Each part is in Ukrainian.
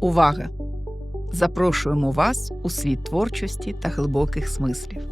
Увага! Запрошуємо вас у світ творчості та глибоких смислів.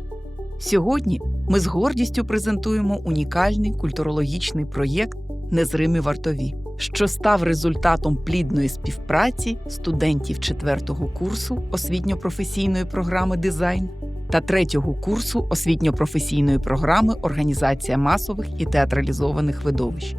Сьогодні ми з гордістю презентуємо унікальний культурологічний проєкт Незримі вартові, що став результатом плідної співпраці студентів 4-го курсу освітньо-професійної програми дизайн та 3-го курсу освітньо-професійної програми Організація масових і театралізованих видовищ.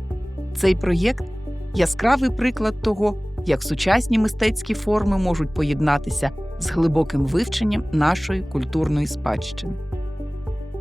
Цей проєкт яскравий приклад того, як сучасні мистецькі форми можуть поєднатися з глибоким вивченням нашої культурної спадщини.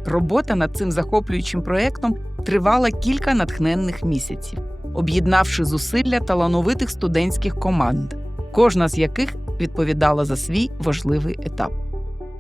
Робота над цим захоплюючим проєктом тривала кілька натхненних місяців, об'єднавши зусилля талановитих студентських команд, кожна з яких відповідала за свій важливий етап.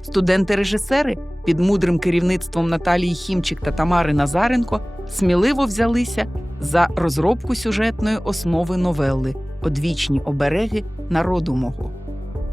Студенти-режисери під мудрим керівництвом Наталії Хімчик та Тамари Назаренко сміливо взялися за розробку сюжетної основи новели Одвічні обереги народу мого.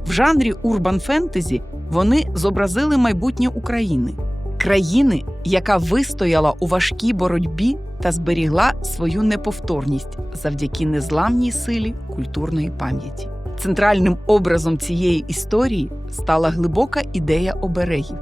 В жанрі урбан фентезі вони зобразили майбутнє України, країни, яка вистояла у важкій боротьбі та зберігла свою неповторність завдяки незламній силі культурної пам'яті. Центральним образом цієї історії стала глибока ідея оберегів,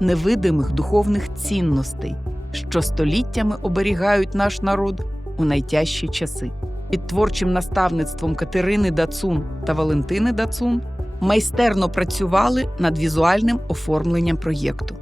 невидимих духовних цінностей, що століттями оберігають наш народ у найтяжчі часи. Під творчим наставництвом Катерини Дацун та Валентини Дацун майстерно працювали над візуальним оформленням проєкту.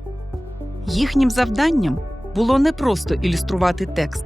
Їхнім завданням було не просто ілюструвати текст,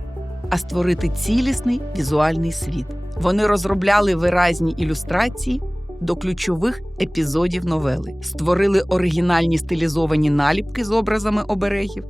а створити цілісний візуальний світ. Вони розробляли виразні ілюстрації до ключових епізодів новели, створили оригінальні стилізовані наліпки з образами оберегів,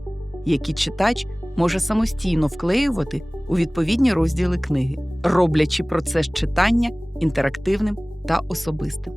які читач може самостійно вклеювати у відповідні розділи книги, роблячи процес читання інтерактивним та особистим.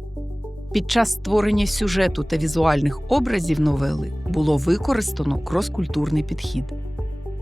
Під час створення сюжету та візуальних образів новели було використано кроскультурний підхід.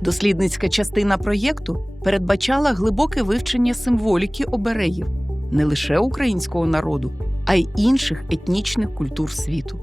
Дослідницька частина проєкту передбачала глибоке вивчення символіки оберегів не лише українського народу, а й інших етнічних культур світу.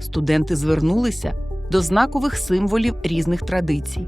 Студенти звернулися до знакових символів різних традицій,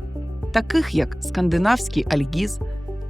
таких як скандинавський альгіз,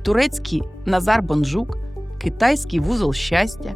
турецький Назар Бонжук, китайський вузол щастя,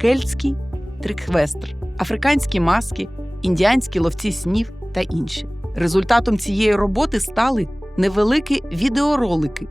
кельтський трикхвестр, африканські маски, індіанські ловці снів та інші. Результатом цієї роботи стали невеликі відеоролики,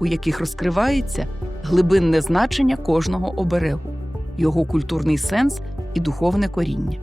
у яких розкривається глибинне значення кожного оберегу, його культурний сенс і духовне коріння.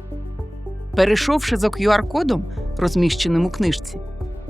Перейшовши за QR-кодом, розміщеним у книжці,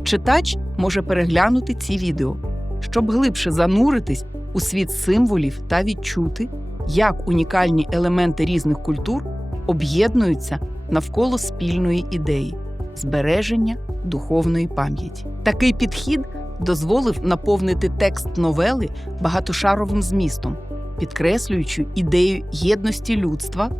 читач може переглянути ці відео, щоб глибше зануритись у світ символів та відчути, як унікальні елементи різних культур об'єднуються навколо спільної ідеї збереження духовної пам'яті. Такий підхід дозволив наповнити текст новели багатошаровим змістом, підкреслюючи ідею єдності людства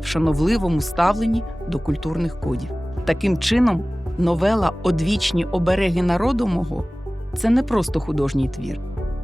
в шановливому ставленні до культурних кодів. Таким чином, новела Одвічні обереги народу мого це не просто художній твір,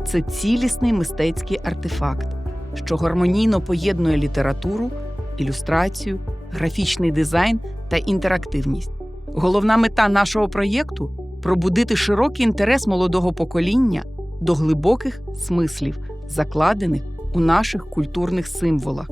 це цілісний мистецький артефакт, що гармонійно поєднує літературу, ілюстрацію, графічний дизайн та інтерактивність. Головна мета нашого проєкту пробудити широкий інтерес молодого покоління до глибоких смислів, закладених у наших культурних символах,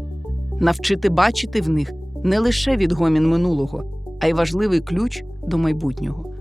навчити бачити в них не лише відгомін минулого, а й важливий ключ до майбутнього.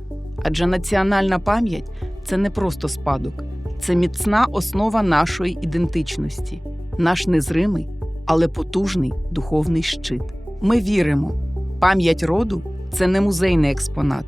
Адже національна пам'ять це не просто спадок, це міцна основа нашої ідентичності, наш незримий, але потужний духовний щит. Ми віримо, пам'ять роду це не музейний експонат,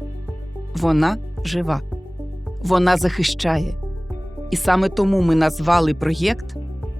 вона жива, вона захищає. І саме тому ми назвали проєкт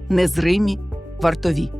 Незримі вартові.